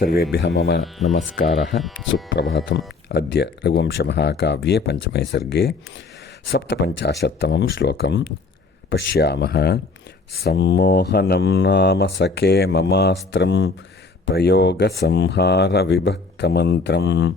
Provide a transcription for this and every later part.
सर्वेभ्यः मम नमस्कारः। सुप्रभातम्। अद्य रघुवंशमहाकाव्ये पञ्चमे सर्गे सप्तपञ्चाशत्तमं श्लोकं पश्यामः। सम्मोहनं नाम सखे ममास्त्रं प्रयोगसंहारविभक्तमन्त्रं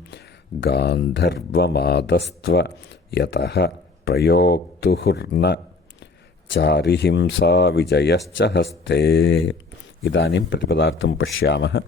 गान्धर्वमादस्त्व यतः प्रयोक्तुहुर्न चारिहिंसा विजयश्च हस्ते। इदानीं प्रतिपदार्थं पश्यामः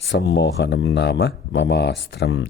సమ్మోహనం నామ మమ అస్త్రం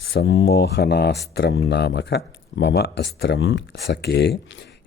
సమ్మోహనాస్త్రం నామక మమ అస్త్రం సఖే.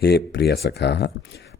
హే ప్రియసఖ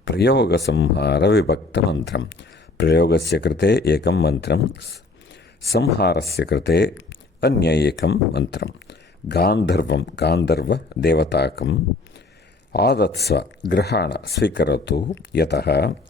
ప్రయోగసంహార విభక్తమంత్రం ప్రయోగస్ కృతే ఏకం మంత్రం. సంహారస్య కృతే అన్య ఏకం మంత్రం. గాంధర్వం గాంధర్వ దేవతాకం. ఆదత్స్వ గ్రహాణ స్వీకరోతు యత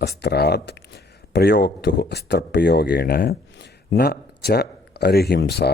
అస్త్రాత్. ప్రయోక్తు అస్త్రప్రయోగేణ. न च अरिहिंसा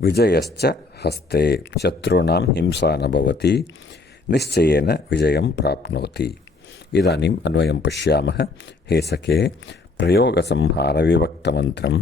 विजयश्च हस्ते शत्रूणां हिंसा न भवति निश्चयेन विजयं प्राप्नोति इदानीम् अन्वयं पश्यामः हे सखे प्रयोगसंहारविभक्तमन्त्रं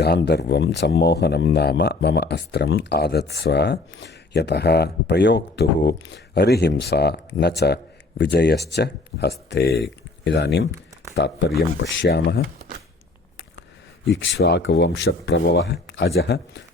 गान्धर्वं सम्मोहनं नाम मम अस्त्रम् आदत्स्व यतः प्रयोक्तुः अरिहिंसा न च विजयश्च हस्ते इदानीं तात्पर्यं पश्यामः ఇక్ష్వాకవంశప్రభవ అజ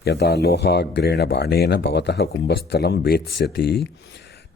యథా లోహాగ్రేణ బాణేన భవతः కుంభస్థలం వేత్స్యతి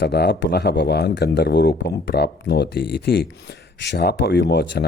తదా పునః భవాన్ గంధర్వరూపం ప్రాప్నోతి ఇది శాప విమోచన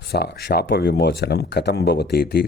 సా శాప విమోచనం కథం భవతీతి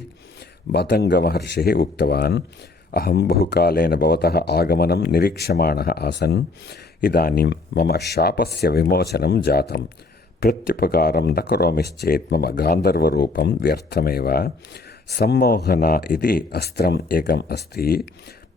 మతంగ మహర్షి ఉక్తవాన్ అహం బహుకాలేన భవతः ఆగమనం నిరీక్షమాణ ఆసన్ ఇదానీం మమ శాపస్య విమోచనం జాతం प्रत्युपकारं न करोमिश्चेत् मम गान्धर्वरूपं व्यर्थमेव सम्मोहना इति अस्त्रम् एकम् अस्ति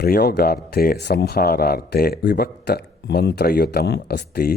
प्रयोगार्थे संहारार्थे विभक्तमन्त्रयुतम् अस्ति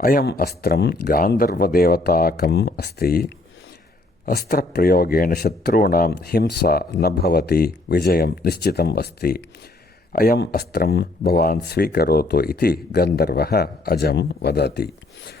अयम् अस्त्रं गान्धर्वदेवताकम् अस्ति अस्त्रप्रयोगेण शत्रूणां हिंसा न भवति विजयं निश्चितम् अस्ति ಅಯಂ ಅಸ್ತ್ರಂ ಭವಾನ್ ಸ್ವೀಕರೋತು ಇತಿ ಗಂಧರ್ವ ಅಜಂ ವದತಿ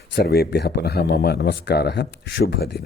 ಸರ್ವೇಭ್ಯ ಪುನಃ ಮಮ ನಮಸ್ಕಾರ ಶುಭ ದಿನ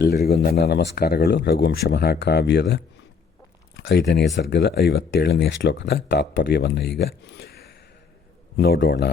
ಎಲ್ಲರಿಗೂ ನನ್ನ ನಮಸ್ಕಾರಗಳು। ರಘುವಂಶ ಮಹಾಕಾವ್ಯದ ಐದನೇ ಸರ್ಗದ ಐವತ್ತೇಳನೆಯ ಶ್ಲೋಕದ ತಾತ್ಪರ್ಯವನ್ನು ಈಗ ನೋಡೋಣ।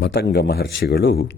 ಮತಂಗ ಮಹರ್ಷಿಗಳು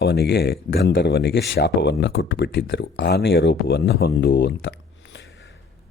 ಅವನಿಗೆ, ಗಂಧರ್ವನಿಗೆ ಶಾಪವನ್ನು ಕೊಟ್ಟುಬಿಟ್ಟಿದ್ದರು, ಆನೆಯ ರೂಪವನ್ನು ಹೊಂದು ಅಂತ।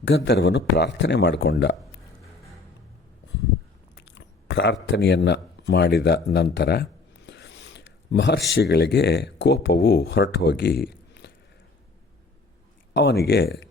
ಗಂಧರ್ವನು ಪ್ರಾರ್ಥನೆ ಮಾಡಿಕೊಂಡ। ಪ್ರಾರ್ಥನೆಯನ್ನು ಮಾಡಿದ ನಂತರ ಮಹರ್ಷಿಗಳಿಗೆ ಕೋಪವು ಹೊರಟು ಹೋಗಿ ಅವನಿಗೆ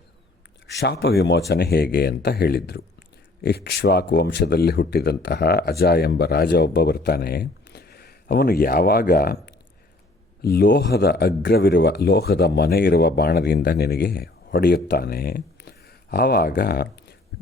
ಶಾಪ ವಿಮೋಚನೆ ಹೇಗೆ ಅಂತ ಹೇಳಿದರು. ಇಕ್ಷ್ವಾಕು ವಂಶದಲ್ಲಿ ಹುಟ್ಟಿದಂತಹ ಅಜ ಎಂಬ ರಾಜ ಒಬ್ಬ ಬರ್ತಾನೆ. ಅವನು ಯಾವಾಗ ಲೋಹದ ಅಗ್ರವಿರುವ, ಲೋಹದ ಮನೆ ಇರುವ ಬಾಣದಿಂದ ನಿನಗೆ ಹೊಡೆಯುತ್ತಾನೆ, ಆವಾಗ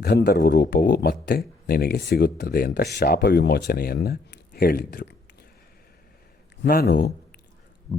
ಗಂಧರ್ವ ರೂಪವು ಮತ್ತೆ ನಿನಗೆ ಸಿಗುತ್ತದೆ ಅಂತ ಶಾಪ ವಿಮೋಚನೆಯನ್ನು ಹೇಳಿದರು. ನಾನು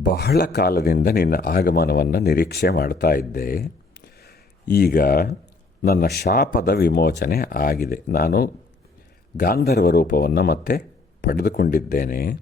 ಬಹಳ ಕಾಲದಿಂದ ನಿನ್ನ ಆಗಮನವನ್ನು ನಿರೀಕ್ಷೆ ಮಾಡ್ತಾ ಇದ್ದೆ. ಈಗ ನನ್ನ ಶಾಪದ ವಿಮೋಚನೆ ಆಗಿದೆ. ನಾನು ಗಾಂಧರ್ವ ರೂಪವನ್ನು ಮತ್ತೆ ಪಡೆದುಕೊಂಡಿದ್ದೇನೆ.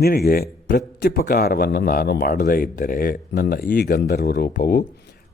ನಿನಗೆ ಪ್ರತ್ಯುಪಕಾರವನ್ನು ನಾನು ಮಾಡದೇ ಇದ್ದರೆ ನನ್ನ ಈ ಗಂಧರ್ವ ರೂಪವು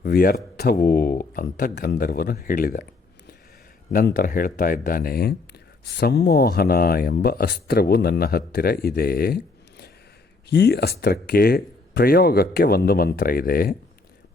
ವ್ಯರ್ಥವು ಅಂತ ಗಂಧರ್ವನು ಹೇಳಿದ. ನಂತರ ಹೇಳ್ತಾ ಇದ್ದಾನೆ, ಸಂಮೋಹನ ಎಂಬ ಅಸ್ತ್ರವು ನನ್ನ ಹತ್ತಿರ ಇದೆ. ಈ ಅಸ್ತ್ರಕ್ಕೆ ಪ್ರಯೋಗಕ್ಕೆ ಒಂದು ಮಂತ್ರ ಇದೆ.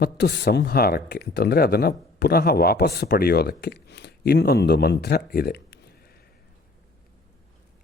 ಮತ್ತು ಸಂಹಾರಕ್ಕೆ, ಅಂತಂದರೆ ಅದನ್ನು ಪುನಃ ವಾಪಸ್ಸು ಪಡೆಯೋದಕ್ಕೆ ಇನ್ನೊಂದು ಮಂತ್ರ ಇದೆ.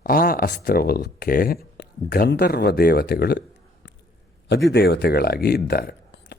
ಆ ಅಸ್ತ್ರವಕ್ಕೆ ಗಂಧರ್ವ ದೇವತೆಗಳು, ಅಧಿದೇವತೆಗಳಾಗಿ ಇದ್ದಾರೆ.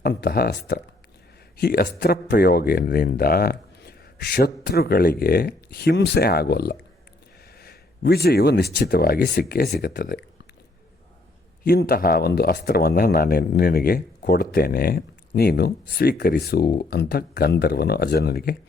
ಅಂತಹ ಅಸ್ತ್ರ. ಈ ಅಸ್ತ್ರ ಪ್ರಯೋಗದಿಂದ ಶತ್ರುಗಳಿಗೆ ಹಿಂಸೆ ಆಗೋಲ್ಲ. ವಿಜಯವು ನಿಶ್ಚಿತವಾಗಿ ಸಿಕ್ಕೇ ಸಿಗುತ್ತದೆ. ಇಂತಹ ಒಂದು ಅಸ್ತ್ರವನ್ನು ನಾನು ನಿನಗೆ ಕೊಡ್ತೇನೆ. ನೀನು ಸ್ವೀಕರಿಸು ಅಂತ ಗಂಧರ್ವನು ಅಜನನಿಗೆ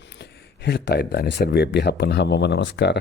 ಹೇಳ್ತಾ ಇದ್ದಾನೆ. ಸರ್ವೇಭ್ಯ ಪುನಃ ಮಮ ನಮಸ್ಕಾರ.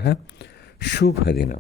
ಶುಭ ದಿನ.